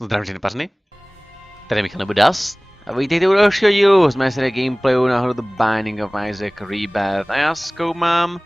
Zdravím všechny pařny. Tady Michal nebo. A vítejte u dalšího dílu z mé série gameplayu na hru The Binding of Isaac Rebirth. A já zkoumám,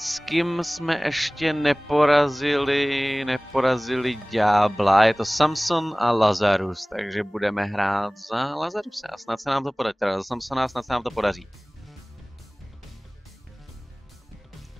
s kým jsme ještě neporazili, neporazili ďábla. Je to Samson a Lazarus, takže budeme hrát za Lazaruse a snad se nám to podaří. Teda za Samsona a snad se nám to podaří.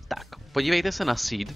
Tak, podívejte se na seed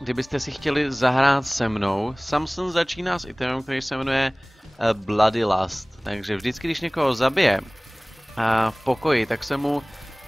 kdybyste si chtěli zahrát se mnou, Samson začíná s itemem, který se jmenuje uh, Bloody Lust. Takže vždycky, když někoho zabije uh, v pokoji, tak se mu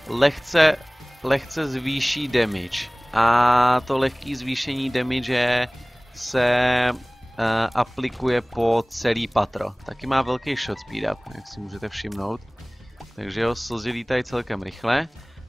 lehce, lehce zvýší damage. A to lehký zvýšení damage se uh, aplikuje po celý patro. Taky má velký shot speed up, jak si můžete všimnout. Takže jo, slzy lítají celkem rychle.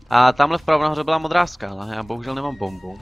A tamhle vpravo nahoře byla modrá skála, já bohužel nemám bombu.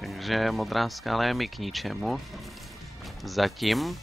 Takže modrá skála je mi k ničemu. Zatím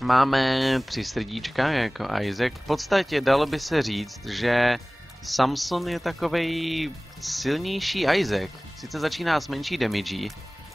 máme tři srdíčka jako Isaac. V podstatě dalo by se říct, že Samson je takovej silnější Isaac. Sice začíná s menší damage,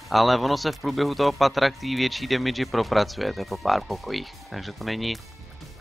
ale ono se v průběhu toho patra k té větší damage propracujete po pár pokojích. Takže to není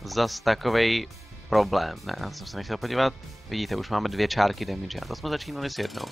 zas takovej problém. Ne, na jsem se nechtěl podívat. Vidíte, už máme dvě čárky damage a to jsme začínali s jednou.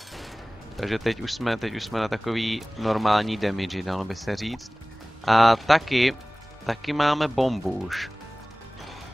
Takže teď už jsme, teď už jsme na takový normální damage, dalo by se říct. A taky, taky máme bombu už.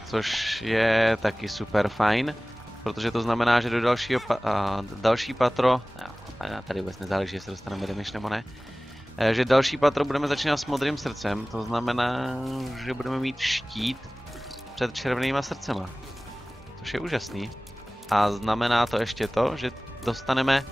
Což je taky super fajn. Protože to znamená, že do dalšího pa a, další patro, a tady vůbec nezáleží, jestli dostaneme damage nebo ne, e, že další patro budeme začínat s modrým srdcem, to znamená, že budeme mít štít před červenýma srdcema. Což je úžasný. A znamená to ještě to, že dostaneme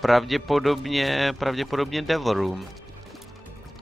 pravděpodobně, pravděpodobně Devil Room,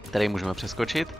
který můžeme přeskočit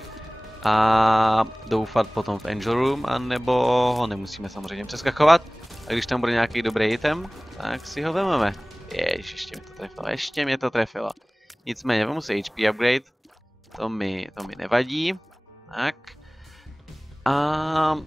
a doufat potom v Angel Room, anebo ho nemusíme samozřejmě přeskakovat. A když tam bude nějaký dobrý item, tak si ho vezmeme. Jež, ještě mi to trefilo, ještě mě to trefilo. Nicméně, vemu si HP upgrade, to mi, to mi nevadí. Tak. A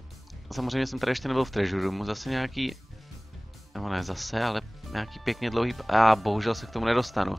samozřejmě jsem tady ještě nebyl v Treasure Roomu, zase nějaký, nebo ne zase, ale nějaký pěkně dlouhý... A ah, bohužel se k tomu nedostanu.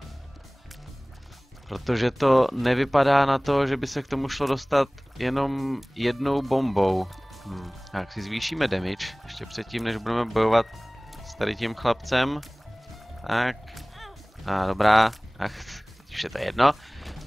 Protože to nevypadá na to, že by se k tomu šlo dostat jenom jednou bombou. Hmm. Tak si zvýšíme damage, ještě předtím, než budeme bojovat s tady tím chlapcem. Tak. A dobrá. Ach, už je to jedno.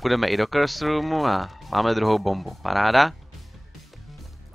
Půjdeme i do Curse Roomu a máme druhou bombu. Paráda.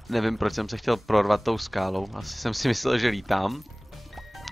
Nevím, proč jsem se chtěl prorvat tou skálou. Asi jsem si myslel, že lítám.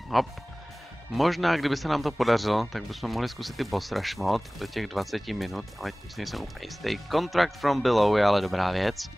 Hop. Možná, kdyby se nám to podařilo, tak bychom mohli zkusit i boss rush mod do těch 20 minut, ale tím si nejsem úplně jistý. Contract from below je ale dobrá věc.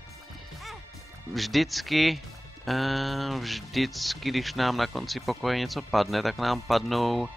Vždycky, uh, vždycky, když nám na konci pokoje něco padne, tak nám padnou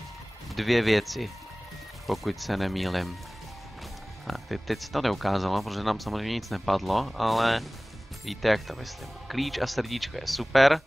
dvě věci, pokud se nemýlim. Tak, teď, teď se to neukázalo, protože nám samozřejmě nic nepadlo, ale víte, jak to myslím. Klíč a srdíčko je super.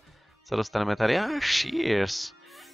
Co dostaneme tady? Ah, shears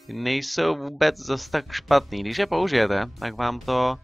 nejsou vůbec zase tak špatný. Když je použijete, tak vám to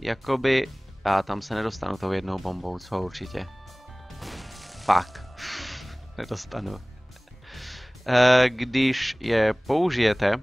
jakoby... A tam se nedostanu tou jednou bombou, co určitě. Fuck. Nedostanu. Eh, když je použijete,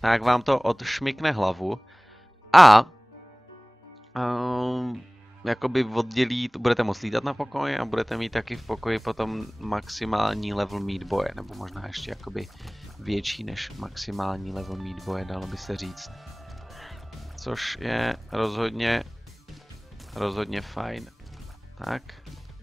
tak vám to odšmikne hlavu a um, jakoby oddělí, budete moct lítat na pokoji a budete mít taky v pokoji potom maximální level meat boje, nebo možná ještě jakoby větší než maximální level meat boje, dalo by se říct. Což je rozhodně, rozhodně fajn. Tak,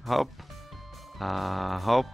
hop, a hop,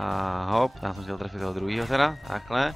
a hop, já jsem chtěl trefit toho druhého teda, takhle.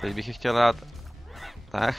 Teď bych je chtěl dát, tak,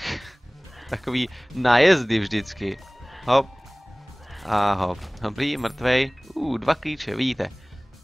takový nájezdy vždycky. Hop. A hop. Dobrý, mrtvej. Uh, dva klíče, vidíte.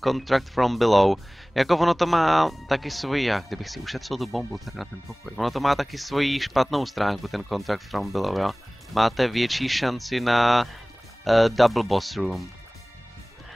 Contract from below. Jako ono to má taky svoji, jak kdybych si ušetřil tu bombu tady na ten pokoj. Ono to má taky svoji špatnou stránku, ten Contract from below, jo. Máte větší šanci na uh, double boss room.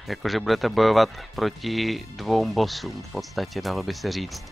Jakože budete bojovat proti dvou bossům v podstatě, dalo by se říct.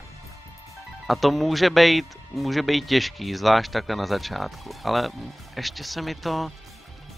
A to může být, může být těžký, zvlášť takhle na začátku, ale ještě se mi to,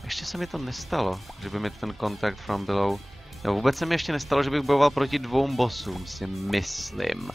ještě se mi to nestalo, že by mi ten kontakt from below No vůbec se mi ještě nestalo, že bych bojoval proti dvou bossům, si myslím.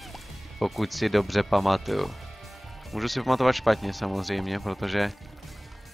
Pokud si dobře pamatuju. Můžu si pamatovat špatně samozřejmě, protože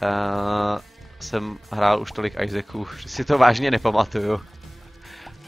uh, jsem hrál už tolik Isaaců, že si to vážně nepamatuju.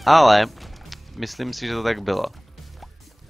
Ale myslím si, že to tak bylo.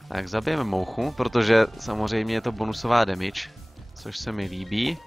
Tak zabijeme mouchu, protože samozřejmě je to bonusová damage, což se mi líbí.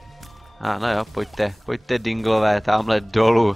A no jo, pojďte, pojďte dinglové tamhle dolů.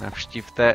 Navštívte,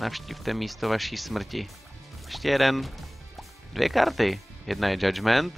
navštívte místo vaší smrti. Ještě jeden, dvě karty. Jedna je Judgment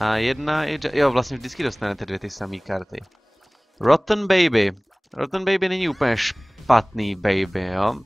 a jedna je, jo vlastně vždycky dostanete dvě ty samé karty. Rotten Baby. Rotten Baby není úplně špatný baby, jo.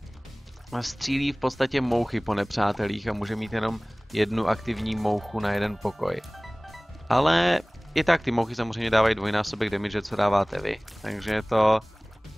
Střílí v podstatě mouchy po nepřátelích a může mít jenom jednu aktivní mouchu na jeden pokoj. Ale i tak ty mouchy samozřejmě dávají dvojnásobek damage, co dáváte vy. Takže je to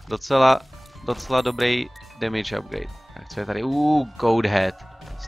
docela, docela dobrý damage upgrade. Tak co je tady? Uuu, Goathead.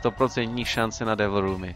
100% šance na Devil Roomy.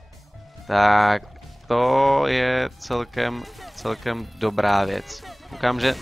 Tak, to je celkem, celkem dobrá věc. Koukám, že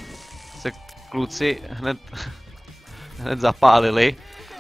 se kluci hned, hned zapálili.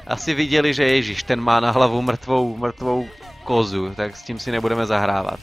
Asi viděli, že Ježíš, ten má na hlavu mrtvou, mrtvou kozu, tak s tím si nebudeme zahrávat.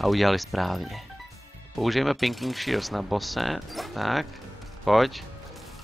A udělali správně. Použijeme Pinking Shields na bose. Tak, pojď.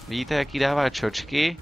Vidíte, jaký dává čočky?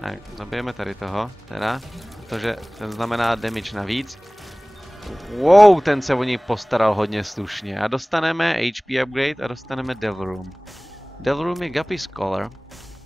Tak, zabijeme tady toho, teda, protože ten znamená damage navíc. Wow, ten se o něj postaral hodně slušně. A dostaneme HP upgrade a dostaneme Devil Room. Devil Room je Guppy Scholar,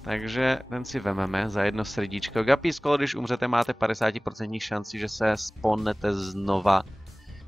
takže ten si vememe za jedno srdíčko. Scholar, když umřete, máte 50% šanci, že se sponnete znova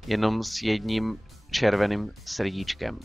jenom s jedním červeným srdíčkem.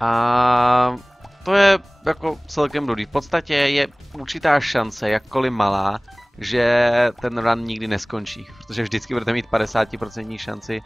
A to je jako celkem dobrý. V podstatě je určitá šance, jakkoliv malá, že ten run nikdy neskončí. Protože vždycky budete mít 50% šanci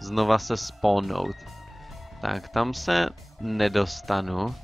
znova se spawnout. Tak, tam se nedostanu.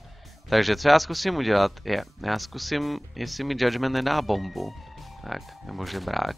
Takže co já zkusím udělat je, já zkusím, jestli mi Judgment nedá bombu. Tak, nebo žebrák.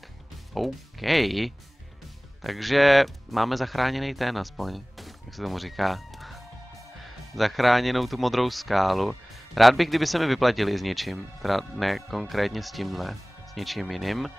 OK. Takže máme zachráněný ten aspoň, jak se tomu říká. Zachráněnou tu modrou skálu. Rád bych, kdyby se mi vyplatili s něčím, teda ne konkrétně s tímhle, s něčím jiným.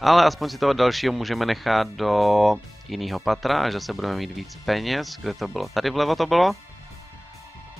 Ale aspoň si toho dalšího můžeme nechat do jiného patra, až zase budeme mít víc peněz. Kde to bylo? Tady vlevo to bylo?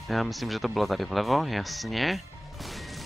Já myslím, že to bylo tady vlevo, jasně.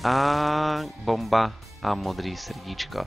A bomba a modrý srdíčko.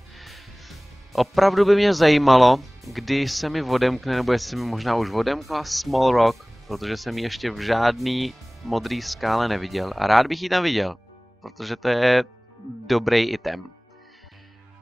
Opravdu by mě zajímalo, kdy se mi odemkne, nebo jestli mi možná už odemkla Small Rock, protože jsem ji ještě v žádný modrý skále neviděl. A rád bych ji tam viděl, protože to je dobrý item.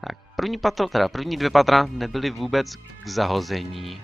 Tak, první patro, teda první dvě patra nebyly vůbec k zahození.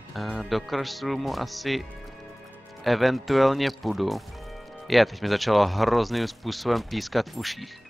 Do Roomu asi eventuálně půjdu. Je, teď mi začalo hrozným způsobem pískat v uších.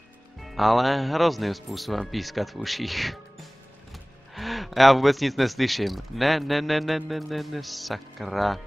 Ale hrozným způsobem pískat v uších. Já vůbec nic neslyším. Ne, ne, ne, ne, ne, ne, ne, sakra.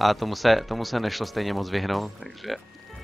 A tomu se, tomu se nešlo stejně moc vyhnout, takže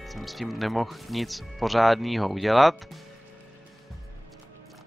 jsem s tím nemohl nic pořádného udělat.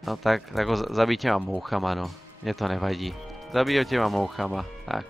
No tak, tak ho zabij těma mouchama, no. Mě to nevadí. Zabij ho těma mouchama, tak.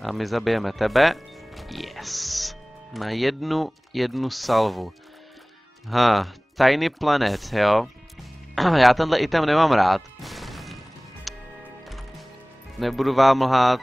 A my zabijeme tebe. Yes. Na jednu, jednu salvu. Ha, Tiny Planet, jo. Já tenhle item nemám rád. Nebudu vám lhát.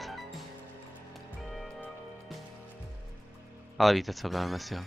Ale víte co, budeme si ho.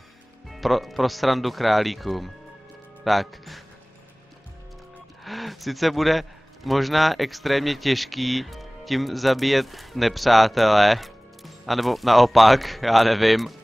Pro, pro srandu králíkům. Tak. Sice bude možná extrémně těžký tím zabíjet nepřátelé. A nebo naopak, já nevím.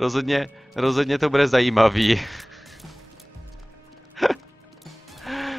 Rozhodně, rozhodně to bude zajímavý.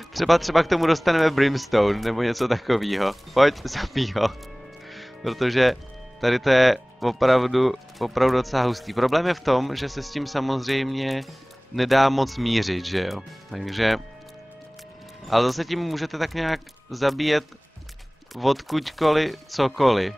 třeba, třeba k tomu dostaneme Brimstone, nebo něco takového. Pojď, zabij ho. Protože tady to je opravdu, opravdu docela hustý. Problém je v tom, že se s tím samozřejmě nedá moc mířit, že jo. Takže... Ale zase tím můžete tak nějak zabíjet odkuďkoliv, cokoliv.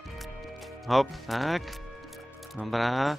Hop, tak. Dobrá.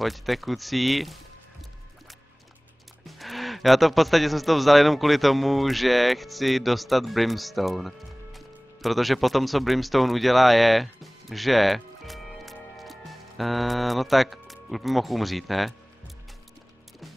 Pojďte kucí. Já to v podstatě jsem to vzal jenom kvůli tomu, že chci dostat Brimstone. Protože potom, co Brimstone udělá, je, že... Uh, no tak, už by mohl umřít, ne?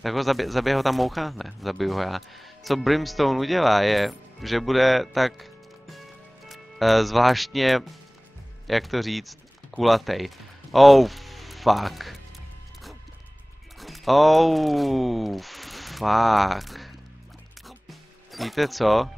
Tak ho zabije, zabije ho ta moucha? Ne, zabiju ho já. co Brimstone udělá, je, že bude tak uh, zvláštně, jak to říct, kulatej. Oh, fuck. Oh, fuck. Víte co?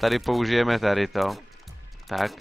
Tady použijeme tady to. Tak.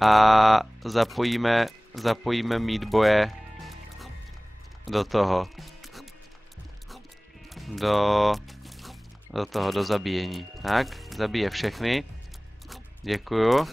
A zapojíme, zapojíme boje do toho. Do, do toho, do zabíjení. Tak, zabije všechny. Děkuju.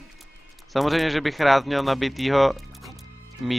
Samozřejmě, že bych rád měl nabitýho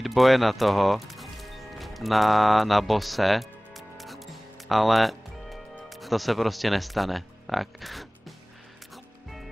boje na toho. Na, na bose. Ale to se prostě nestane. Tak.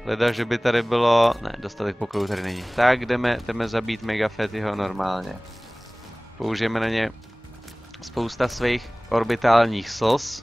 Leda, že by tady bylo... Ne, dostatek pokojů tady není. Tak, jdeme, jdeme zabít Megafetyho normálně. Použijeme na ně spousta svých orbitálních slz.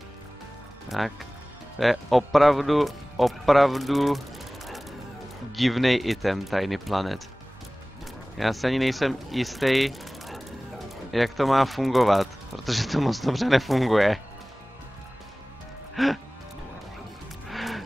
Tak. To je opravdu, opravdu divný item, Tiny Planet. Já se ani nejsem jistý, jak to má fungovat, protože to moc dobře nefunguje.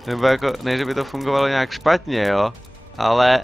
Nebo jako, ne, že by to fungovalo nějak špatně, jo, ale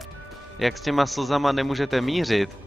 jak s těma slzama nemůžete mířit,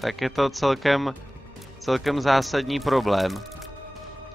tak je to celkem, celkem zásadní problém.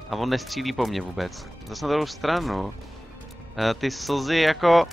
A on nestřílí po mně vůbec. Zase na druhou stranu, eh, ty slzy jako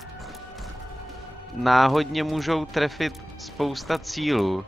náhodně můžou trefit spousta cílů.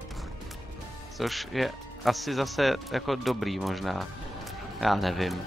Což je asi zase jako dobrý možná. Já nevím.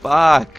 Fuck!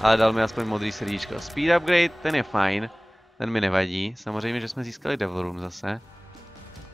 Ale dal mi aspoň modrý srdíčko. Speed upgrade, ten je fajn. Ten mi nevadí. Samozřejmě, že jsme získali Devil Room zase.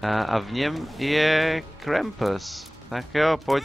A, a v něm je Krampus. Tak jo, pojď.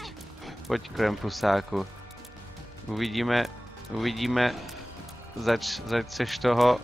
Pojď Krampusáku. Uvidíme, uvidíme, zač, zač seš toho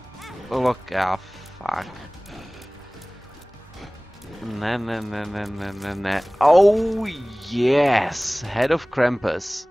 loka, ah, fuck. Ne, ne, ne, ne, ne, ne, ne. Oh, yes! Head of Krampus.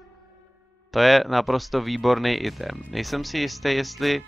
To je naprosto výborný item. Nejsem si jistý, jestli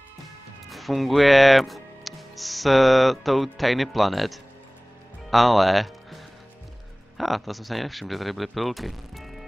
funguje s tou Tiny Planet, ale... A, ah, to jsem se ani nevšiml, že tady byly pilulky.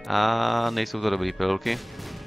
A nejsou to dobré pilulky.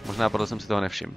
Možná proto jsem si toho nevšiml.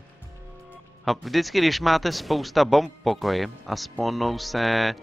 A vždycky, když máte spousta bomb pokoji a spawnou se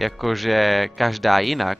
jakože každá jinak,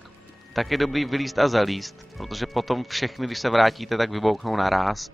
tak je dobrý vylíst a zalíst, protože potom všechny, když se vrátíte, tak vybouchnou naraz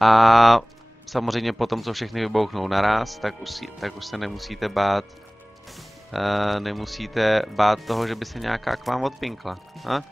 a samozřejmě potom, co všechny vybouchnou naraz, tak už, tak už se nemusíte bát uh, nemusíte bát toho, že by se nějaká k vám odpinkla. A?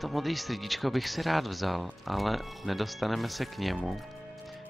To modrý střídičko bych si rád vzal, ale nedostaneme se k němu.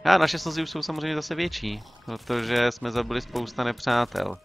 A naše slzy už jsou samozřejmě zase větší, protože jsme zabili spousta nepřátel.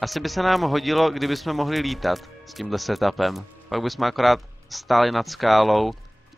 Asi by se nám hodilo, kdyby jsme mohli lítat s tímhle setupem. Pak bychom akorát stáli nad skálou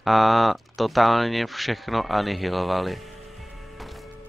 a totálně všechno anihilovali.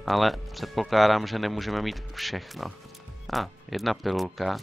Ale předpokládám, že nemůžeme mít všechno. A, ah, jedna pilulka.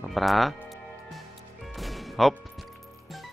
Dobrá. Hop.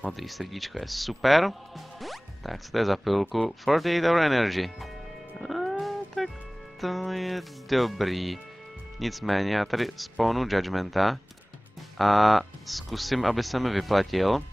Modrý srdíčko je super. Tak, co to je za pilulku? 48 hour energy. A, tak to je dobrý. Nicméně, já tady spawnu Judgmenta. A zkusím, aby se mi vyplatil.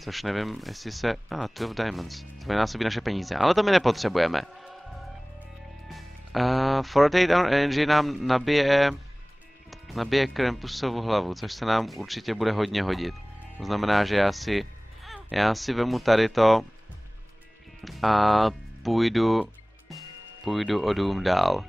Což nevím, jestli se... A, ah, 12 diamonds. To násobí naše peníze, ale to my nepotřebujeme. Uh, 48 Hour Energy nám nabije... Nabije Krampusovu hlavu, což se nám určitě bude hodně hodit. To znamená, že já si... Já si vemu tady to... A půjdu... Půjdu o dům dál.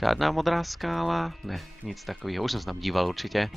Žádná modrá skála? Ne, nic takového. Už jsem se tam díval určitě.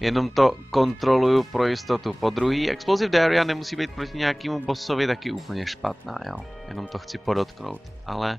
Jenom to kontroluju pro jistotu. Po druhý, Explosive Diarrhea nemusí být proti nějakému bossovi taky úplně špatná, jo. Jenom to chci podotknout. Ale...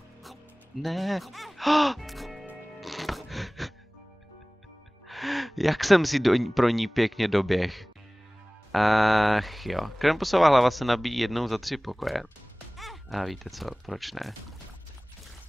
Ne. Jak jsem si do ní, pro ní pěkně doběh. Ach jo. Krampusová hlava se nabíjí jednou za tři pokoje. A víte co, proč ne?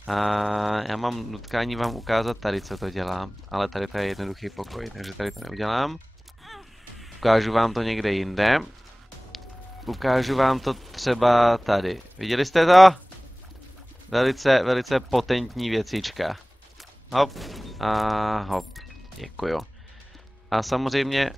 A já mám nutkání vám ukázat tady, co to dělá, ale tady to je jednoduchý pokoj, takže tady to neudělám. Ukážu vám to někde jinde. Ukážu vám to třeba tady. Viděli jste to? Velice, velice potentní věcička. Hop. A hop. Děkuju. A samozřejmě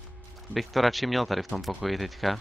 bych to radši měl tady v tom pokoji teďka.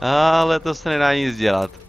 Ale to se nedá nic dělat.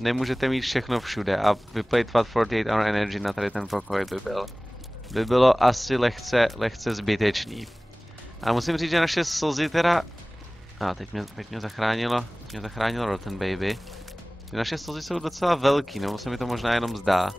Nemůžete mít všechno všude a vyplejtvat 48 hour energy na tady ten pokoj by byl. By bylo asi lehce, lehce zbytečný. A musím říct, že naše slzy teda... A teď mě, teď mě zachránilo, teď mě zachránilo Rotten Baby. Naše slzy jsou docela velký, nebo se mi to možná jenom zdá.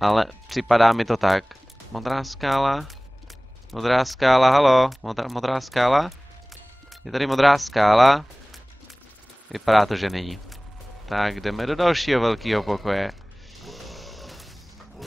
Ale připadá mi to tak. Modrá skála. Modrá skála, halo. Modrá, modrá skála. Je tady modrá skála. Vypadá to, že není. Tak, jdeme do dalšího velkého pokoje.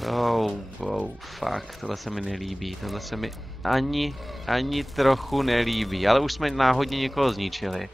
Oh, oh, fuck, tohle se mi nelíbí, tohle se mi ani, ani trochu nelíbí, ale už jsme náhodně někoho zničili.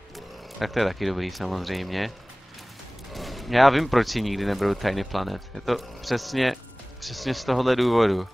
Tak to je taky dobrý samozřejmě. Já vím, proč si nikdy neberu Tiny Planet. Je to přesně, přesně z tohohle důvodu.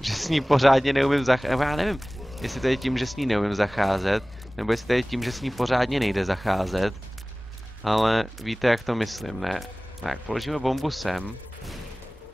Že s ní pořádně neumím zacházet, já nevím, jestli to je tím, že s ní neumím zacházet, nebo jestli to je tím, že s ní pořádně nejde zacházet. Ale víte, jak to myslím, ne? Tak, položíme bombu sem.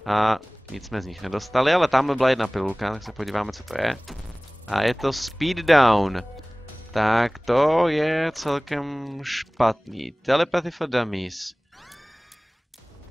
A nic jsme z nich nedostali, ale tam byla jedna pilulka, tak se podíváme, co to je. A je to Speed Down. Tak to je celkem špatný. Telepathy for Dummies.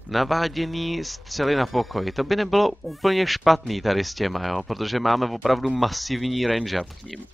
Naváděný střely na pokoj. To by nebylo úplně špatný tady s těma, jo? Protože máme opravdu masivní range up k ním.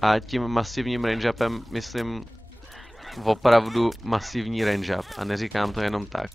A tím masivním range upem myslím opravdu masivní range up. A neříkám to jenom tak.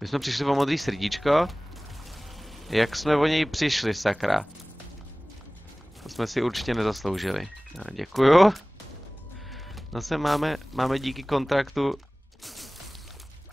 My jsme přišli o modrý srdíčko. Jak jsme o něj přišli, sakra? To jsme si určitě nezasloužili. A děkuju. Zase máme, máme díky kontraktu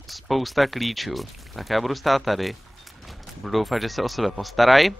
spousta klíčů. Tak já budu stát tady. Budu doufat, že se o sebe postarají.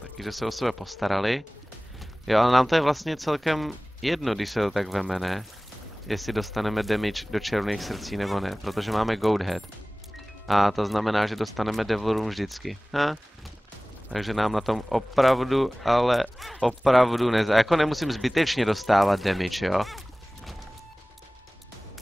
Taky, že se o sebe postarali. Jo, ale nám to je vlastně celkem jedno, když se to tak veme, ne? Jestli dostaneme damage do červených srdcí nebo ne, protože máme Goat Head. A to znamená, že dostaneme Devil Room vždycky. Ha? Takže nám na tom opravdu, ale opravdu nezá. Jako nemusím zbytečně dostávat damage, jo?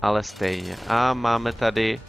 Ale stejně. A máme tady...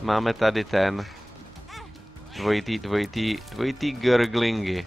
Máme tady ten... Dvojitý, dvojitý, dvojitý gurglingy.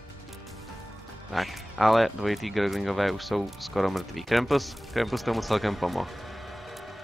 Tak, ale dvojitý gurglingové už jsou skoro mrtví. Krampus, Krampus tomu celkem pomohl.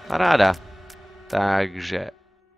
Paráda. Takže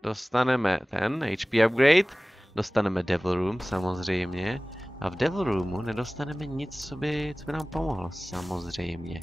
dostaneme ten HP upgrade, dostaneme Devil Room samozřejmě a v Devil Roomu nedostaneme nic, co by, co by nám pomohlo samozřejmě.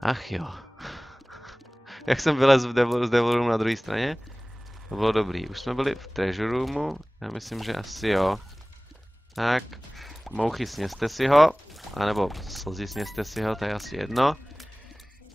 Ach jo. Jak jsem vylez v Devil, z Devil Roomu na druhé straně? To bylo dobrý. Už jsme byli v Treasure Roomu, já myslím, že asi jo. Tak, mouchy sněste si ho, anebo slzy sněste si ho, to je asi jedno.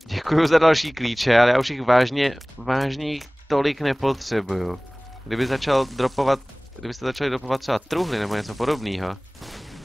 Děkuji za další klíče, ale já už jich vážně, vážně jich tolik nepotřebuju. Kdyby začal dropovat, kdybyste začali dropovat třeba truhly nebo něco podobného,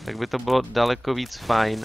tak by to bylo daleko víc fajn.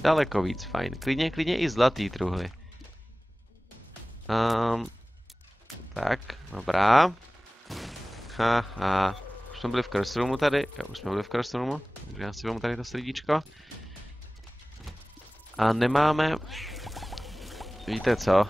Daleko víc fajn. Klidně, klidně i zlatý truhly. Um, tak, dobrá. Haha. Už jsme byli v curse roomu tady. Jo, už jsme byli v curse roomu. Takže já si vezmu tady to srdíčko. A nemáme... Víte co?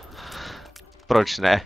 Proč ne?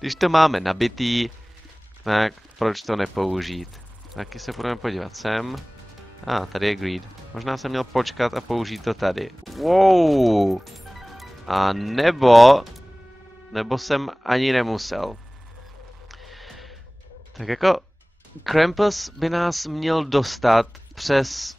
Když to máme nabitý, tak proč to nepoužít? Taky se budeme podívat sem. A, ah, tady je greed. Možná jsem měl počkat a použít to tady. Wow! A nebo... Nebo jsem ani nemusel. Tak jako... Krampus by nás měl dostat přes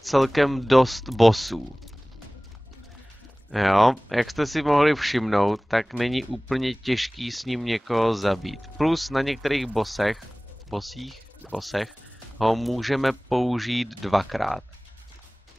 celkem dost bossů. Jo, jak jste si mohli všimnout, tak není úplně těžký s ním někoho zabít. Plus na některých bosech, bosích, bosech, ho můžeme použít dvakrát.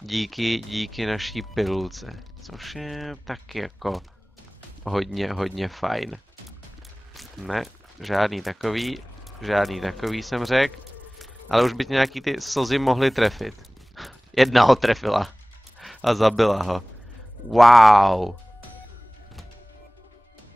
Díky, díky naší pilulce. Což je tak jako hodně, hodně fajn. Ne, žádný takový, žádný takový jsem řekl. Ale už by nějaký ty slzy mohly trefit. Jedna ho trefila. A zabila ho. Wow.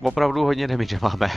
Opravdu hodně damage máme.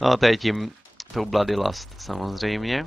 no to je tím, tou Bloody Lust samozřejmě.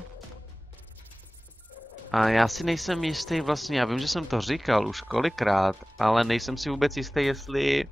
A já si nejsem jistý vlastně, já vím, že jsem to říkal už kolikrát, ale nejsem si vůbec jistý, jestli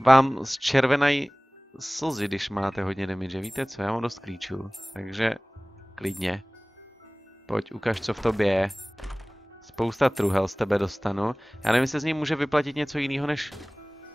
vám zčervenají slzy, když máte hodně damage. Víte co, já mám dost klíčů, takže klidně. Pojď, ukaž, co v tobě je. Spousta truhel z tebe dostanu. Já nevím, jestli z něj může vyplatit něco jiného než...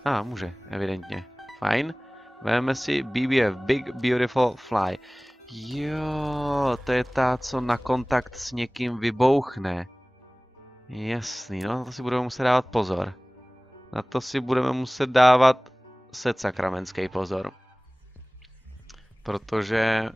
A, ah, může, evidentně. Fajn. Vezmeme si BBF, Big Beautiful Fly. Jo, to je ta, co na kontakt s někým vybouchne. Jasný, no to si budeme muset dávat pozor. Na to si budeme muset dávat set sakramenský pozor. Protože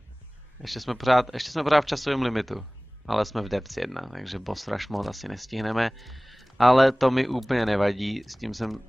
ještě jsme pořád, ještě jsme pořád v časovém limitu. Ale jsme v depth 1, takže boss rush mod asi nestihneme. Ale to mi úplně nevadí, s tím jsem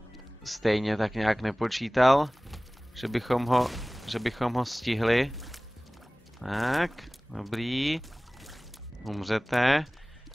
stejně tak nějak nepočítal. Že bychom ho, že bychom ho stihli. Tak, dobrý. Umřete.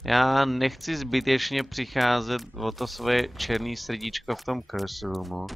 Já nechci zbytečně přicházet o to svoje černý srdíčko v tom curse roomu.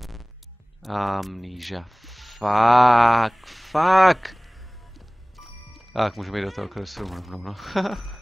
Amníža. Fuck, fuck. Tak, můžeme jít do toho curse roomu rovnou, no.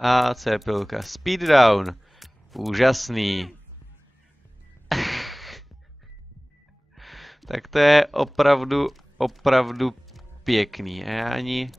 A co je pilka? Speed down. Úžasný. tak to je opravdu, opravdu pěkný. A já ani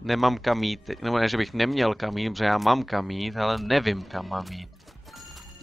nemám kam jít. Nebo ne, že bych neměl kam jít, protože já mám kam jít, ale nevím kam mám jít.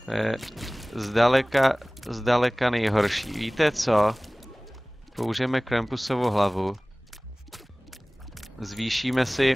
To je zdaleka, zdaleka nejhorší. Víte co? Použijeme Krampusovou hlavu. Zvýšíme si,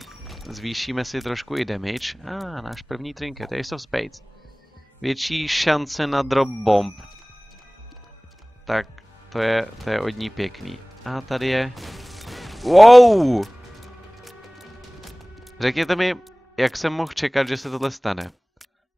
zvýšíme si trošku i damage. A, ah, náš první trinket, Ace of Spades. Větší šance na drop bomb. Tak, to je, to je od ní pěkný. A tady je... Wow! Řekněte mi, jak jsem mohl čekat, že se tohle stane.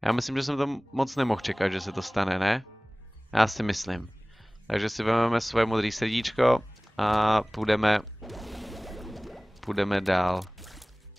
Já myslím, že jsem to moc nemohl čekat, že se to stane, ne? Já si myslím. Takže si vezmeme svoje modré srdíčko a půjdeme... Půjdeme dál.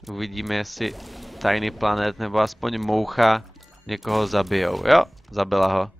Uvidíme, jestli Tiny Planet nebo aspoň moucha někoho zabijou. Jo, zabila ho.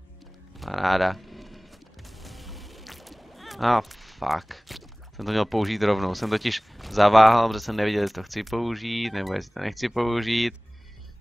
Ráda. A ah, fuck. Jsem to měl použít rovnou. Jsem totiž zaváhal, protože jsem nevěděl, jestli to chci použít, nebo jestli to nechci použít.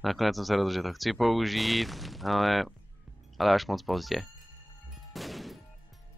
Nakonec jsem se rozhodl, že to chci použít, ale, ale až moc pozdě.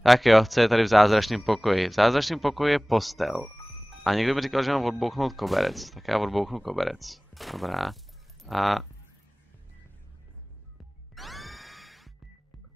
Tak jo, co je tady v zázračném pokoji? V zázračném pokoji je postel. A někdo mi říkal, že mám odbouchnout koberec. Tak já odbouchnu koberec. Dobrá. A...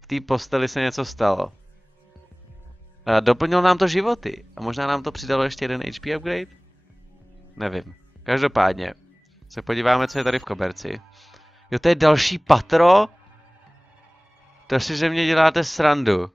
V té posteli se něco stalo. A doplnil nám to životy. A možná nám to přidalo ještě jeden HP upgrade? Nevím. Každopádně se podíváme, co je tady v koberci. Jo, to je další patro? To si že mě děláte srandu.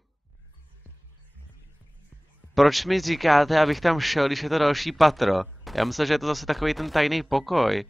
Proč mi říkáte, abych tam šel, když je to další patro? Já myslel, že je to zase takový ten tajný pokoj.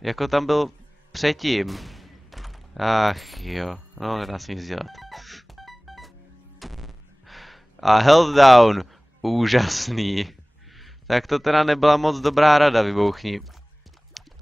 Jako tam byl předtím. Ach jo, no nedá se nic dělat. A held down. Úžasný. Tak to teda nebyla moc dobrá rada, vybouchni.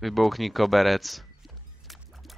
Vybouchni koberec.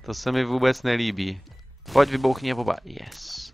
To se mi vůbec nelíbí. Pojď vybouchni a poba. Yes.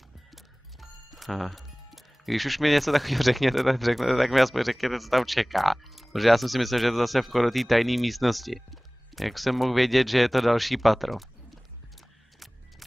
Ha. Když už mi něco takového řekněte, tak řeknete, tak mi aspoň řekněte, co tam čeká. Protože já jsem si myslel, že je to zase v té tajné místnosti. Jak jsem mohl vědět, že je to další patro.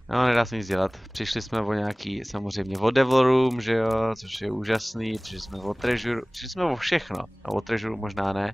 No, nedá se nic dělat. Přišli jsme o nějaký, samozřejmě o Devil Room, že jo, což je úžasný. Přišli jsme o Treasure, přišli jsme o všechno. A o Treasure možná ne.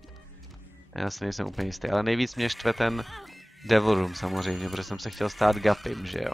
Já si nejsem úplně jistý, ale nejvíc mě štve ten Devil Room samozřejmě, protože jsem se chtěl stát Gapim, že jo.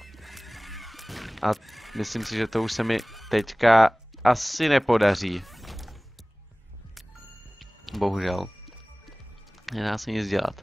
A myslím si, že to už se mi teďka asi nepodaří. Bohužel. Nedá se nic dělat.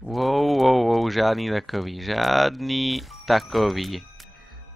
Wow, wow, wow, žádný takový, žádný takový.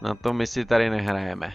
Na to my si tady nehrajeme.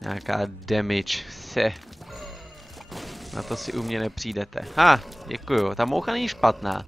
Nějaká damage, se. Na to si u mě nepřijdete. Ha, děkuju, ta moucha není špatná.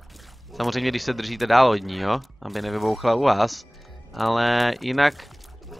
Samozřejmě, když se držíte dál od ní, jo, aby nevybouchla u vás. Ale jinak,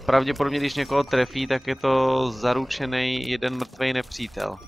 pravděpodobně, když někoho trefí, tak je to zaručený jeden mrtvý nepřítel.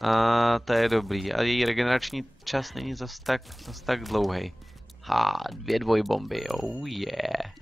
A to je dobrý. A její regenerační čas není zas tak, zas tak dlouhý. Ha, dvě dvojbomby, oh yeah.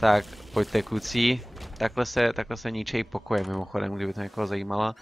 Tak, pojďte kucí. Takhle se, takhle se ničej pokoje mimochodem, kdyby to někoho zajímalo.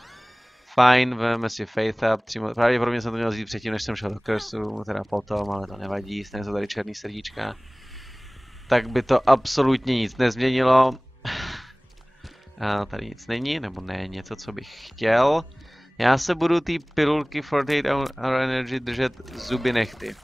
Fajn, vezmeme si Faith Up, přímo, pravděpodobně jsem to měl vzít předtím, než jsem šel do Cursu, teda potom, ale to nevadí, stejně jsou tady černý srdíčka. Tak by to absolutně nic nezměnilo. A tady nic není, nebo ne, něco, co bych chtěl. Já se budu ty pilulky 48 Hour Energy držet zuby nechty.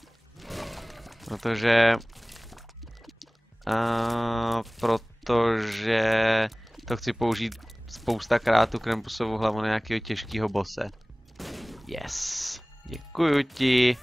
Protože... A, protože to chci použít spoustakrát tu Krampusovou hlavu na nějakého těžkého bose. Yes. Děkuju ti.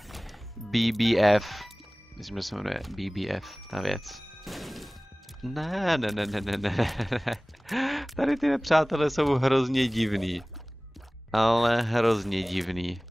BBF. Myslím, že se jmenuje BBF, ta věc. Ne, ne, ne, ne, ne, ne. Tady ty nepřátelé jsou hrozně divný. Ale hrozně divný.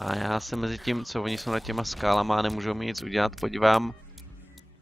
A já se mezi tím, co oni jsou na těma skálama a nemůžou mi nic udělat, podívám.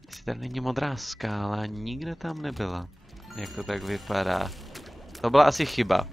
Jestli tady není modrá skála, nikde tam nebyla. Jak to tak vypadá. To byla asi chyba.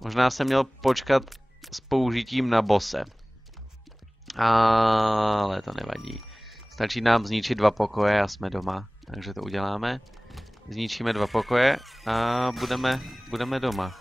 Možná jsem měl počkat s použitím na bose. Ale to nevadí. Stačí nám zničit dva pokoje a jsme doma. Takže to uděláme. Zničíme dva pokoje a budeme, budeme doma.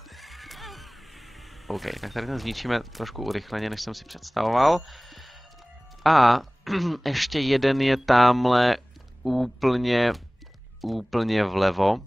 OK, tak tady ten zničíme trošku urychleně, než jsem si představoval. A ještě jeden je tamhle úplně, úplně vlevo.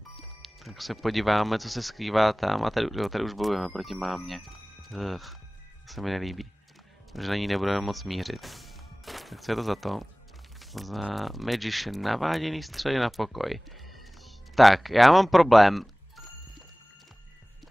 Tak se podíváme, co se skrývá tam. A tady, jo, tady už bojujeme proti mámě. Ugh, to se mi nelíbí. Že na ní nebudeme moc mířit. Tak co je to za to? Za Magician. Naváděný střely na pokoj. Tak, já mám problém.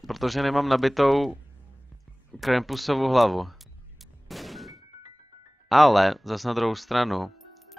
Protože nemám nabitou Krampusovou hlavu. Ale, zase na druhou stranu,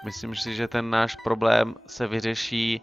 myslím si, že ten náš problém se vyřeší,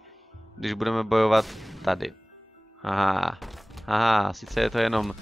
když budeme bojovat tady. Aha, aha, sice je to jenom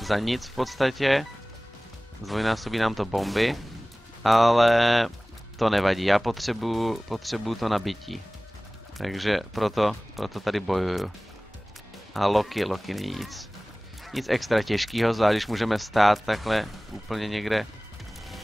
za nic v podstatě, zdvojnásobí nám to bomby, ale to nevadí, já potřebuju, potřebuju to nabití. Takže proto, proto tady bojuju. A Loki, Loki není nic. Nic extra těžkého, zvlášť když můžeme stát takhle úplně někde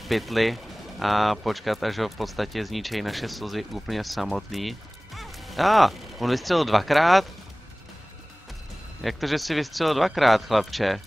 v pytli a počkat, až ho v podstatě zničejí naše slzy úplně samotný. A, ah, on vystřelil dvakrát? Jak to, že si vystřelil dvakrát, chlapče?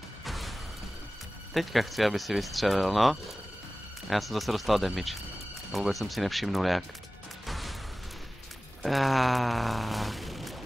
Teďka chci, aby si vystřelil, no. Já jsem zase dostal damage. A vůbec jsem si nevšimnul jak.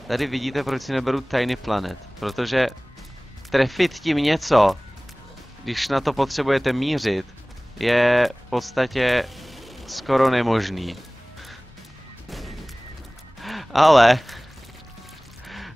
Tady vidíte, proč si neberu Tiny Planet. Protože trefit tím něco, když na to potřebujete mířit, je v podstatě skoro nemožný. Ale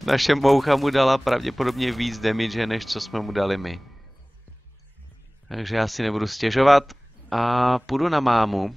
naše moucha mu dala pravděpodobně víc damage, než co jsme mu dali my. Takže já si nebudu stěžovat a půjdu na mámu.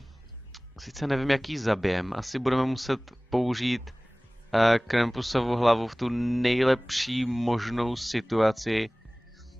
Sice nevím, jaký zabijem. Asi budeme muset použít uh, Krampusovu hlavu v tu nejlepší možnou situaci,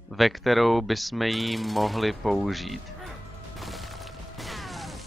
ve kterou bychom ji mohli použít.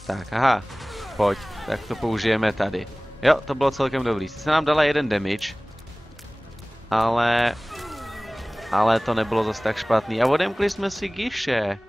Tak, aha, pojď, tak to použijeme tady. Jo, to bylo celkem dobrý. Sice nám dala jeden damage, ale... Ale to nebylo zase tak špatný. A odemkli jsme si giše.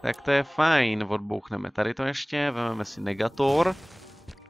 Tak to je fajn, odbouchneme tady to ještě, vezmeme si negator.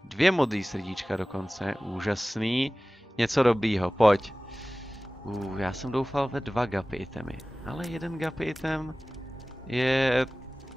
Dvě modrý srdíčka dokonce, úžasný. Něco dobrýho, pojď. Uh, já jsem doufal ve dva gapy itemy, ale jeden gapy item je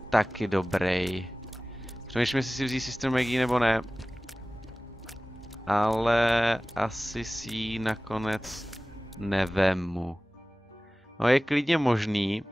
taky dobrý. Přemýšlím, jestli si vzít Sister Maggie nebo ne. Ale asi si ji nakonec nevemu. No je klidně možný,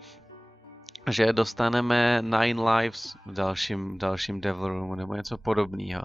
že dostaneme Nine Lives v dalším, dalším Devil Roomu nebo něco podobného.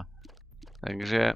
Takže...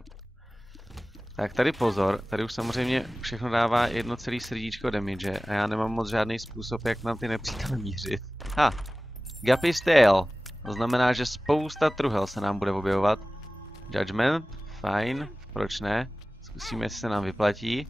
Tak tady pozor, tady už samozřejmě všechno dává jedno celý srdíčko damage a já nemám moc žádný způsob, jak nám ty nepřítele mířit. Ha! Guppy's Tail. To znamená, že spousta truhel se nám bude objevovat. Judgment, fajn, proč ne? Zkusíme, jestli se nám vyplatí.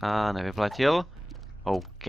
A nevyplatil. OK.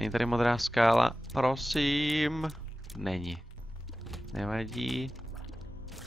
Není tady modrá skála? Prosím. Není. Nevadí.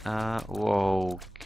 A OK.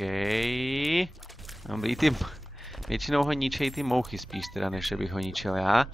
Dobrý, ty... Většinou ho ničej ty mouchy spíš teda, než bych ho ničil já.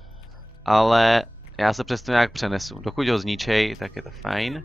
Ale já se přesto nějak přenesu. Dokud ho zničej, tak je to fajn.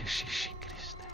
Ježiši Kriste.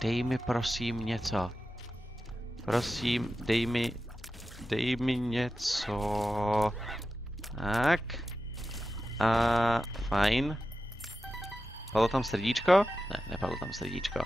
Dej mi prosím něco. Prosím, dej mi... Dej mi něco. Tak. A fajn. Padlo tam srdíčko? Ne, nepadlo tam srdíčko.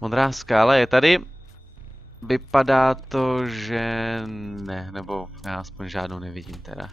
Modrá skála je tady. Vypadá to, že ne, nebo já aspoň žádnou nevidím teda.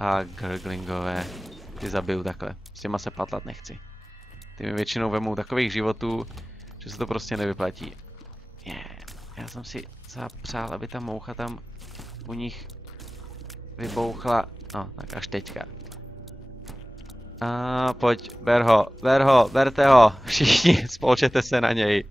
A gurglingové, ty zabiju takhle. S těma se patlat nechci. Ty mi většinou vemou takových životů, že se to prostě nevyplatí. Yeah. Já jsem si zapřál, aby ta moucha tam u nich vybouchla. No, tak až teďka. A pojď, ber ho, ber ho, berte ho, všichni, spolčete se na něj.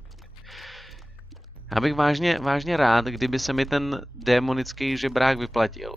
Já bych vážně, vážně rád, kdyby se mi ten démonický žebrák vyplatil.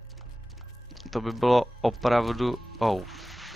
To by bylo opravdu, oh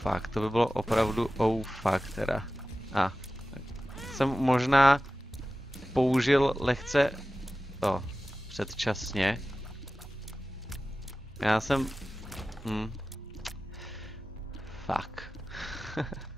fuck, to by bylo opravdu, oh fuck teda. A, jsem možná použil lehce, to, předčasně. Já jsem, hm, fuck.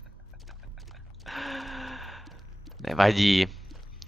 nevadí.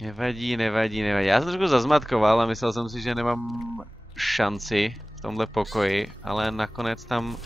Nevadí, nevadí, nevadí. Já jsem trošku zazmatkoval a myslel jsem si, že nemám šanci v tomhle pokoji, ale nakonec tam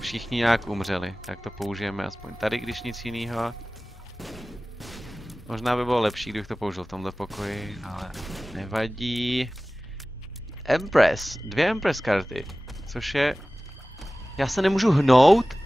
všichni nějak umřeli. Tak to použijeme aspoň tady, když nic jiného. Možná by bylo lepší, kdybych to použil v tomhle pokoji, ale nevadí. Empress, dvě Empress karty, což je... Já se nemůžu hnout?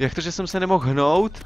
Jak to, že jsem se nemohl hnout?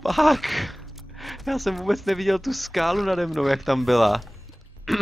Fuck. Já jsem vůbec neviděl tu skálu nade mnou, jak tam byla.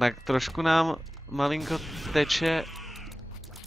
tak trošku nám malinko teče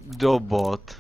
do bod.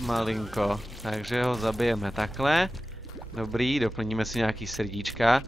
Malinko. Takže ho zabijeme takhle. Dobrý, doplníme si nějaký srdíčka.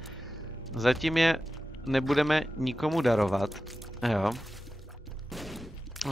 Zatím je nebudeme nikomu darovat. Jo.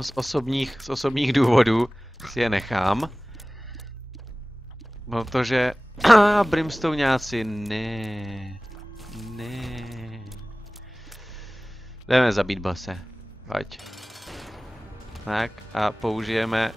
Z osobních, z osobních důvodů si je nechám. Protože... Ah, brimstoneáci, ne. Ne. Jdeme zabít bose. Pojď. Tak a použijeme...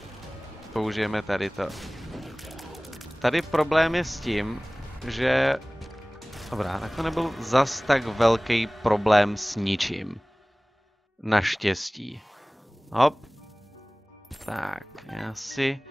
Použijeme tady to. Tady problém je s tím, že... Dobrá, tak to nebyl zas tak velký problém s ničím. Naštěstí. Hop. Tak, já si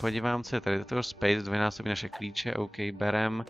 podívám, co je tady. To space, dvojnásobí naše klíče, OK, berem.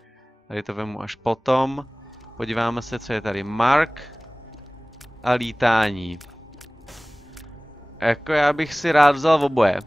Tady to vemu až potom. Podíváme se, co je tady. Mark a lítání. Jako já bych si rád vzal oboje.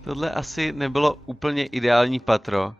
Tohle asi nebylo úplně ideální patro,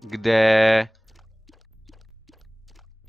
kde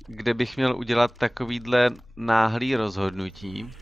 kde bych měl udělat takovýhle náhlý rozhodnutí.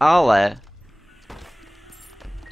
Ale...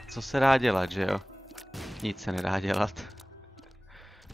Co se dá dělat, že jo? Nic se nedá dělat.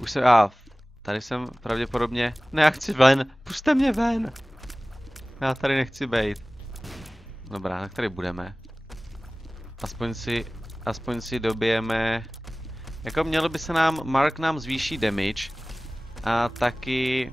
Už se... A, tady jsem pravděpodobně... Ne, já chci ven! Puste mě ven! Já tady nechci být. Dobrá, tak tady budeme. Aspoň si... Aspoň si dobijeme... Jako mělo by se nám... Mark nám zvýší damage. A taky...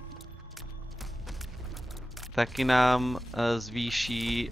Taky nám uh, zvýší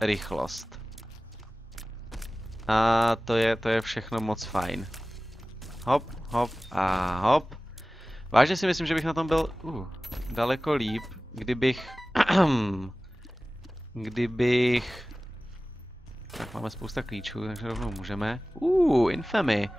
rychlost. A to je, to je všechno moc fajn. Hop, hop a hop. Vážně si myslím, že bych na tom byl uh, daleko líp, kdybych... kdybych... Tak máme spousta klíčů, takže rovnou můžeme. Uh, infamy.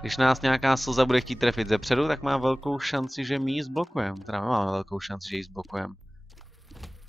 Když nás nějaká slza bude chtít trefit ze předu, tak má velkou šanci, že my ji zblokujeme. Teda máme velkou šanci, že ji zblokujeme.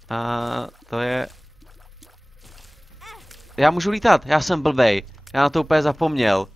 A to je já můžu lítat, já jsem blbej. Já na to úplně zapomněl.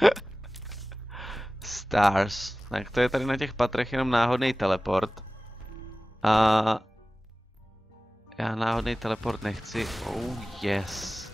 Stars. Tak to je tady na těch patrech jenom náhodný teleport. A já náhodný teleport nechci. Oh yes.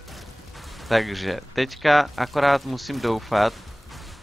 Takže teďka akorát musím doufat,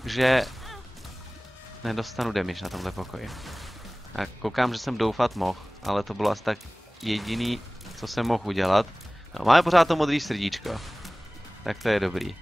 že nedostanu damage na tomhle pokoji. A koukám, že jsem doufat mohl, ale to bylo asi tak jediný co jsem mohl udělat. No, máme pořád to modrý srdíčko. Tak to je dobrý.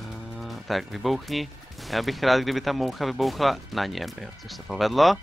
Uh, tak, vybouchni. Já bych rád, kdyby ta moucha vybouchla na něm, jo, což se povedlo.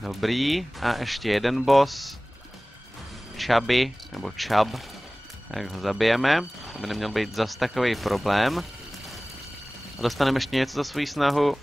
Dobrý. A ještě jeden boss. Chubby, nebo Chub. Tak ho zabijeme. To by neměl být zas takový problém. A dostaneme ještě něco za svoji snahu.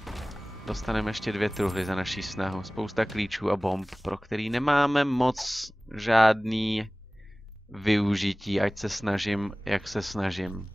Dostaneme ještě dvě truhly za naší snahu. Spousta klíčů a bomb, pro který nemáme moc žádný využití, ať se snažím, jak se snažím.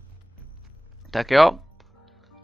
Tak jo,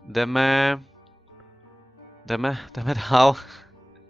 jdeme, jdeme, jdeme dál.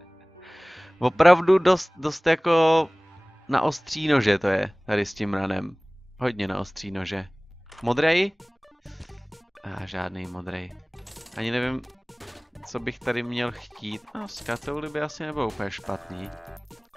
Opravdu dost, dost jako na ostří nože to je, tady s tím ranem. Hodně na ostří nože. Modrej? A žádný modrej. Ani nevím, co bych tady měl chtít. No, skatouly by asi nebylo úplně špatný.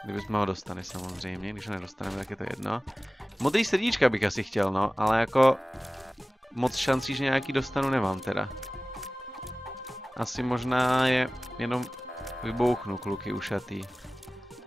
Kdybychom ho dostali samozřejmě, když ho nedostaneme, tak je to jedno. Modrý srdíčka bych asi chtěl, no, ale jako moc šancí, že nějaký dostanu nemám teda. Asi možná je jenom vybouchnu kluky ušatý.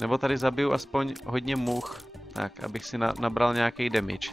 Nebo tady zabiju aspoň hodně much, tak abych si na nabral nějaký damage.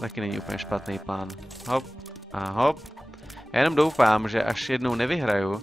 Taky není úplně špatný plán. Hop a hop. Já jenom doufám, že až jednou nevyhraju,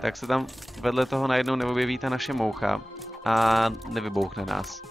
tak se tam vedle toho najednou neobjeví ta naše moucha a nevybouchne nás.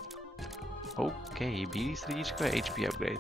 OK, bílý srdíčko je HP upgrade.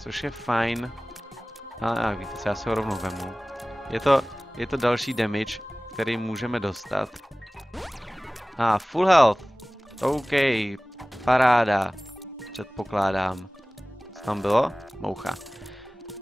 Což je fajn. Ale a víte co, já si ho rovnou vemu. Je to, je to další damage, který můžeme dostat. A ah, full health. OK, paráda. Předpokládám. Co tam bylo? Moucha.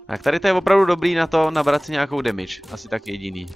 Tak tady to je opravdu dobrý na to nabrat si nějakou damage. Asi tak jediný.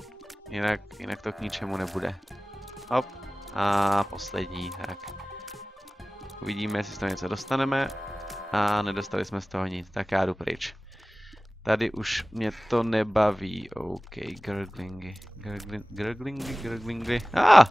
Jinak, jinak to k ničemu nebude. Hop. A poslední, tak. Uvidíme, jestli z toho něco dostaneme. A nedostali jsme z toho nic, tak já jdu pryč. Tady už mě to nebaví. OK, gurglingy. Gurgling, gurglingy, gurglingy. Ah!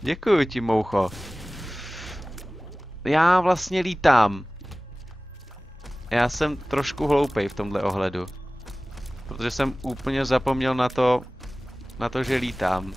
Děkuji ti, moucho. Já vlastně lítám. Já jsem trošku hloupej v tomhle ohledu. Protože jsem úplně zapomněl na to, na to, že lítám.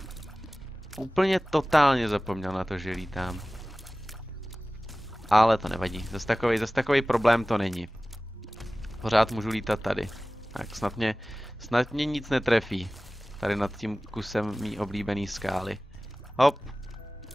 Úplně totálně zapomněl na to, že lítám. Ale to nevadí. Zase takový, zase takový problém to není. Pořád můžu lítat tady. Tak snad mě, snad mě nic netrefí. Tady nad tím kusem mý oblíbený skály. Hop.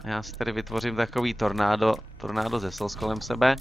Já si tady vytvořím takový tornádo, tornádo ze kolem sebe.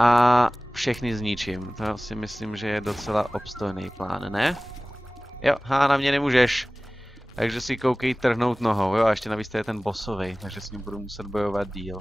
A všechny zničím. To si myslím, že je docela obstojný plán, ne? Jo, ha, na mě nemůžeš. Takže si koukej trhnout nohou, jo, a ještě navíc je ten bossový, takže s ním budu muset bojovat díl.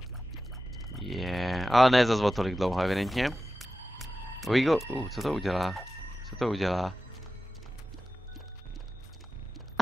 Je, yeah. ale ne zase o tolik dlouho, evidentně. Wiggle, uh, co to udělá? Co to udělá?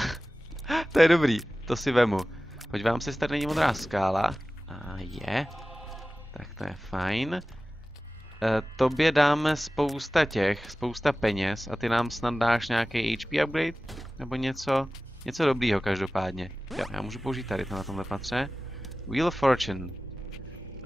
to je dobrý, to si vemu. Podívám se, jestli tady není modrá skála. A je. Tak to je fajn. E, tobě dáme spousta těch, spousta peněz a ty nám snad dáš nějaký HP upgrade? Nebo něco? Něco dobrýho každopádně. Jo, já můžu použít tady to na tomhle patře. Wheel of Fortune.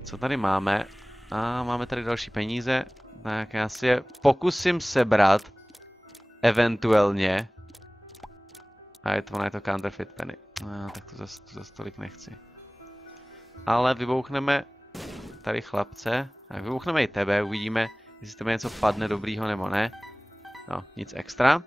Co tady máme? A máme tady další peníze. Tak já si je pokusím sebrat. Eventuálně. A je to, je to counterfeit penny. A, tak to zase, to zase tolik nechci. Ale vybouchneme tady chlapce. Tak vybouchneme i tebe, uvidíme, jestli tebe něco padne dobrýho nebo ne. No, nic extra.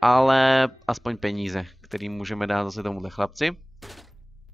Ale aspoň peníze, který můžeme dát zase tomuhle chlapci.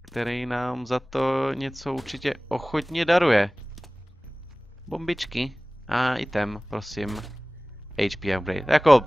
Který nám za to něco určitě ochotně daruje. Bombičky. A item, prosím. HP upgrade. Jako,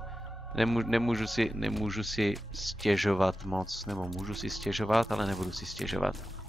nemů nemůžu, si, nemůžu si stěžovat moc. Nebo můžu si stěžovat, ale nebudu si stěžovat.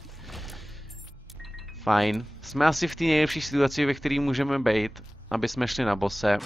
Fajn. Jsme asi v té nejlepší situaci, ve které můžeme být, aby jsme šli na bose.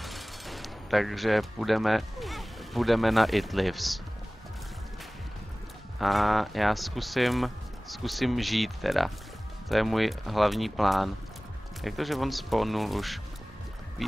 Takže půjdeme, půjdeme na It Lives. A já zkusím, zkusím žít teda. To je můj hlavní plán. Jak to, že on spawnul už?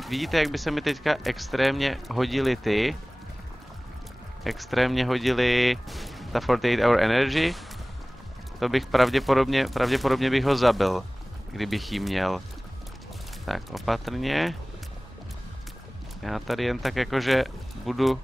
Vidíte, jak by se mi teďka extrémně hodili ty? Extrémně hodili ta 48 hour energy? To bych pravděpodobně, pravděpodobně bych ho zabil kdybych jí měl. Tak, opatrně. Já tady jen tak jakože budu,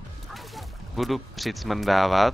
budu přicmrdávat.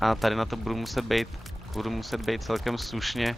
A tady na to budu muset být, budu muset být celkem slušně,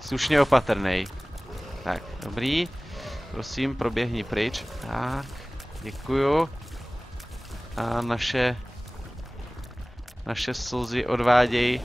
slušně opatrný. Tak, dobrý. Prosím, proběhni pryč. Tak, děkuju. A naše, naše slzy odvádějí.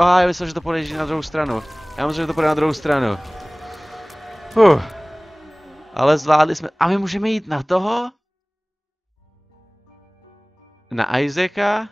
A já myslel, že to půjde na druhou stranu. Já myslím, že to půjde na druhou stranu. Uh. Ale zvládli jsme. A my můžeme jít na toho? Na Isaaca?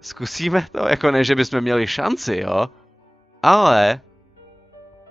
Zkusíme to? Jako ne, že bychom měli šanci, jo? Ale...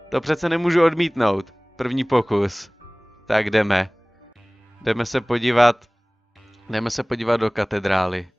To přece nemůžu odmítnout. První pokus. Tak jdeme. Jdeme se podívat... Jdeme se podívat do katedrály.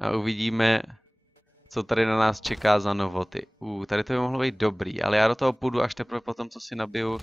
A uvidíme, co tady na nás čeká za novoty. Uh, tady to by mohlo být dobrý, ale já do toho půjdu až teprve potom, co si nabiju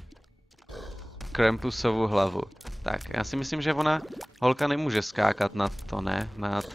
Krampusovu hlavu. Tak, já si myslím, že ona, holka nemůže skákat nad to, ne? Nad...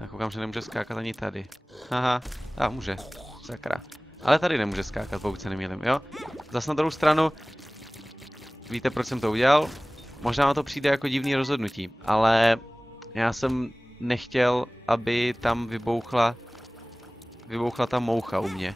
Já koukám, že nemůže skákat ani tady. Haha, a může, sakra. Ale tady nemůže skákat, pokud se nemýlím, jo? Zas na druhou stranu, víte, proč jsem to udělal? Možná vám to přijde jako divný rozhodnutí, ale já jsem nechtěl, aby tam vybouchla, vybouchla ta moucha u mě.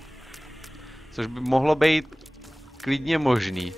Což by mohlo být klidně možný.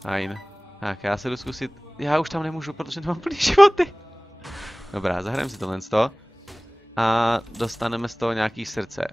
Fajn. Tak, já se jdu zkusit... Já už tam nemůžu, protože nemám plný životy. Dobrá, zahrajeme si tohle z toho. A dostaneme z toho nějaký srdce.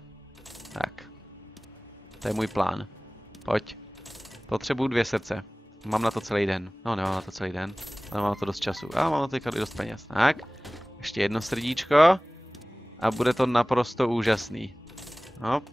Tak. To je můj plán. Pojď. Potřebuju dvě srdce. Mám na to celý den. No, nemám na to celý den. Ale mám na to dost času. A mám na to i dost peněz. Tak. Ještě jedno srdíčko. A bude to naprosto úžasný. Hop.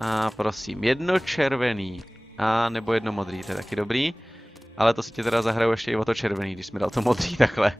A prosím, jedno červený. A nebo jedno modrý, to je taky dobrý. Ale to si tě teda zahraju ještě i o to červený, když mi dal to modrý takhle.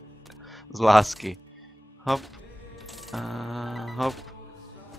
Z lásky. Hop. A hop.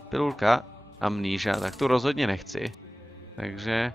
Pilulka. Amníža, tak tu rozhodně nechci. Takže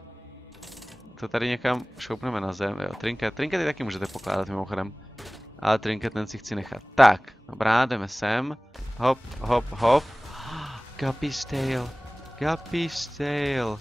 to tady někam šoupneme na zem. Jo, trinket. Trinkety taky můžete pokládat mimochodem. Ale trinket ten si chci nechat. Tak, dobrá, jdeme sem. Hop, hop, hop. Guppy's tail. Guppy's tail.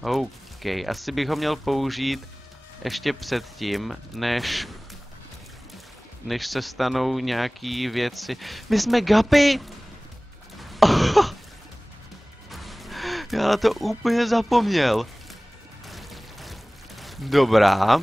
OK, asi bych ho měl použít ještě předtím, než než se stanou nějaký věci. My jsme Guppy! Já na to úplně zapomněl. Dobrá.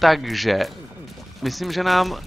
Takže, myslím, že nám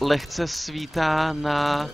lehce svítá na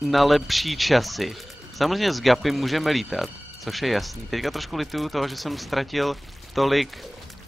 na lepší časy. Samozřejmě s Gapy můžeme lítat, což je jasný. Teďka trošku lituju toho, že jsem ztratil tolik,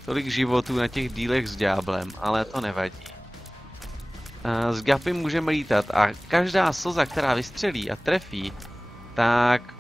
tolik životů na těch dílech s Ďáblem, ale to nevadí. S Gapy můžeme lítat a každá slza, která vystřelí a trefí, tak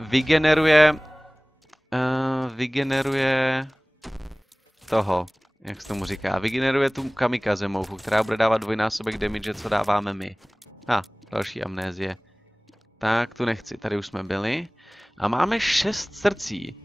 vygeneruje uh, vygeneruje toho, jak se tomu říká, vygeneruje tu kamikaze mouchu, která bude dávat dvojnásobek damage, co dáváme my. A, ah, další amnézie. Tak, tu nechci, tady už jsme byli. A máme šest srdcí,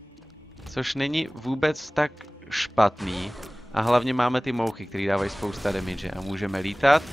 což není vůbec tak špatný. A hlavně máme ty mouchy, které dávají spousta damage a můžeme lítat.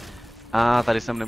A tady jsem ne...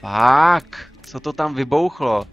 Fak, co to tam vybouchlo?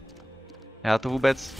Já to vůbec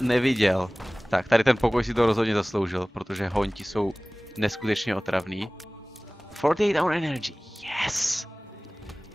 neviděl. Tak, tady ten pokoj si to rozhodně zasloužil, protože hoňti jsou neskutečně otravný. 48 hour energy, yes!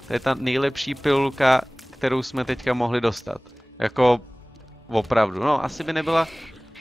To je ta nejlepší pilulka, kterou jsme teďka mohli dostat. Jako, opravdu. No, asi by nebyla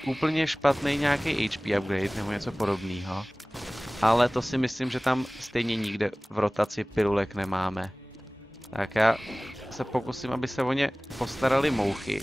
úplně špatný nějaký HP upgrade nebo něco podobného. Ale to si myslím, že tam stejně nikde v rotaci pilulek nemáme. Tak já se pokusím, aby se o ně postarali mouchy.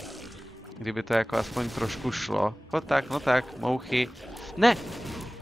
Kdyby to jako aspoň trošku šlo. No tak, no tak, mouchy. Ne!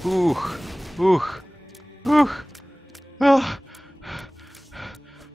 Uch, uch, uch. Oh.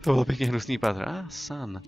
To bylo pěkně hnusný patr. Ah, Sun.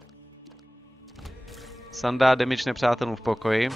Sun dá damage nepřátelům v pokoji.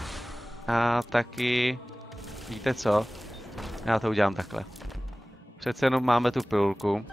A taky... Víte co? Já to udělám takhle. Přece jenom máme tu pilulku.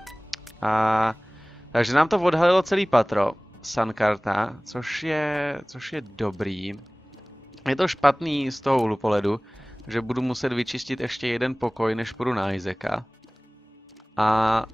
A... Takže nám to odhalilo celý patro. Sun karta, což je, což je dobrý. Je to špatný z toho úhlu pohledu, že budu muset vyčistit ještě jeden pokoj, než půjdu na Isaaca. A,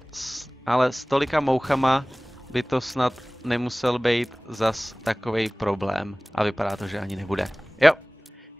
ale s tolika mouchama by to snad nemusel být zas takový problém. A vypadá to, že ani nebude. Jo,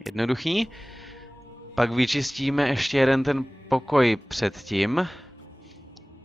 jednoduchý. Pak vyčistíme ještě jeden ten pokoj předtím.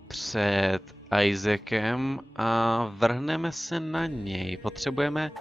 Před Isaacem a vrhneme se na něj. Potřebujeme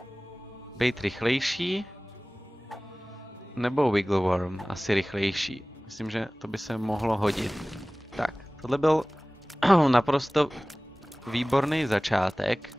být rychlejší. Nebo Wiggleworm, asi rychlejší. Myslím, že to by se mohlo hodit. Tak, tohle byl naprosto výborný začátek.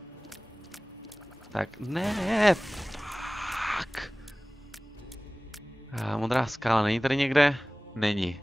Tak, ne, fuck. A modrá skála, není tady někde? Není.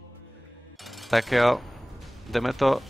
Tak jo, jdeme to,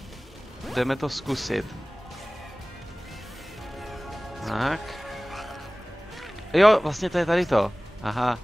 jdeme to zkusit. Tak. Jo, vlastně to je tady to. Aha,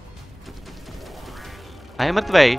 a je mrtvej.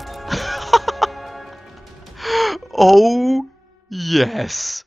oh, yes.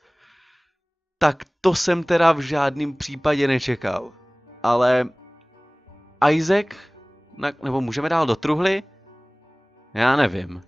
Tak to jsem teda v žádném případě nečekal. Ale Isaac, na, nebo můžeme dál do truhly? Já nevím.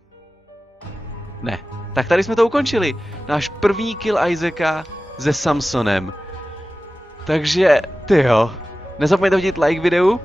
Ne. Tak tady jsme to ukončili. Náš první kill Isaaca se Samsonem. Takže, ty jo. Nezapomeňte hodit like videu.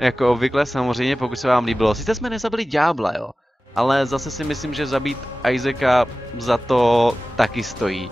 Jako obvykle samozřejmě, pokud se vám líbilo. Sice jsme nezabili ďábla, jo. Ale zase si myslím, že zabít Isaaca za to taky stojí.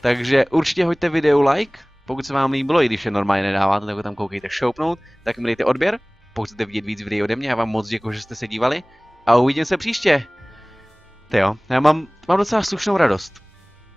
Takže určitě hoďte videu like, pokud se vám líbilo, i když je normálně nedáváte, tak tam koukejte šoupnout, tak mi dejte odběr. Pokud chcete vidět víc videí ode mě, já vám moc děkuji, že jste se dívali. A uvidíme se příště. Ty jo, já mám, mám docela slušnou radost.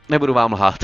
Nebudu vám lhát.